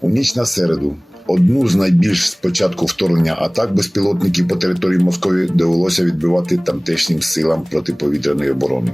У ніч на середу одну з найбільш з початку вторгнення атак безпілотників по території Московії довелося відбивати тамтешнім силам протиповітряної оборони.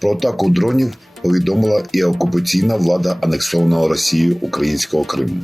Про атаку дронів повідомила і окупаційна влада анексованого Росією українського Криму.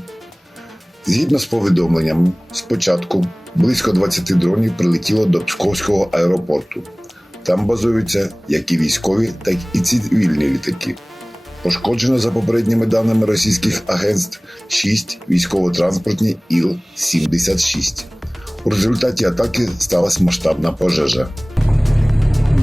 Згідно з повідомленнями, спочатку близько 20 дронів прилетіло до Псковського аеропорту. Там базуються як і військові, так і цивільні літаки. Пошкоджено за попередніми даними російських агентств 6 військово-транспортні Іл-76. У результаті атаки сталася масштабна пожежа.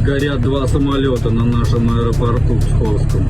Горят два самолета на нашем аэропорту Псковском.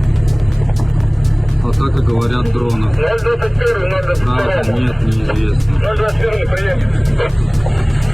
Атака, говорят, дронов. 021, 022. Правда, нет, неизвестно. 021, прием.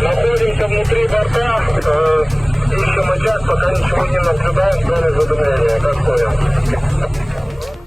Находимся внутри борта. Э,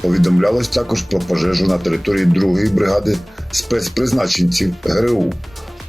Повідомлялось також про пожежу на території 2-ї бригади спецпризначенців ГРУ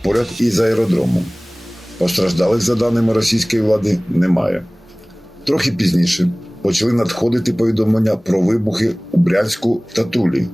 поряд із аеродромом. Постраждалих, за даними російської влади, немає. Трохи пізніше почали надходити повідомлення про вибухи у Брянську та Тулі.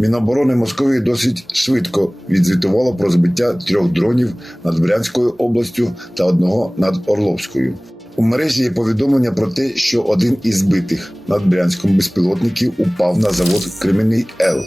Міноборони Московії досить швидко відзвітувало про збиття трьох дронів над Брянською областю та одного над Орловською. У мережі є повідомлення про те, що один із збитих над Брянськом безпілотників упав на завод Кременний Л,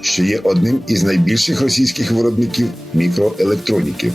що є одним із найбільших російських виробників мікроелектроніки.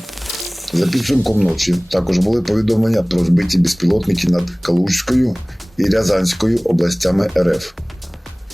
За підсумком ночі також були повідомлення про збиті безпілотники над Калужською і Рязанською областями РФ.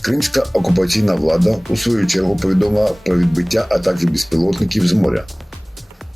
Кримська окупаційна влада у свою чергу повідомила про відбиття атаки безпілотників з моря.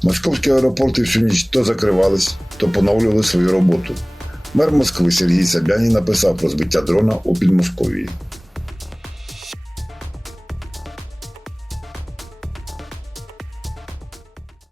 Московські аеропорти всю ніч то закривались, то поновлювали свою роботу. Мер Москви Сергій Собянін написав про збиття дрона у Підмосковії.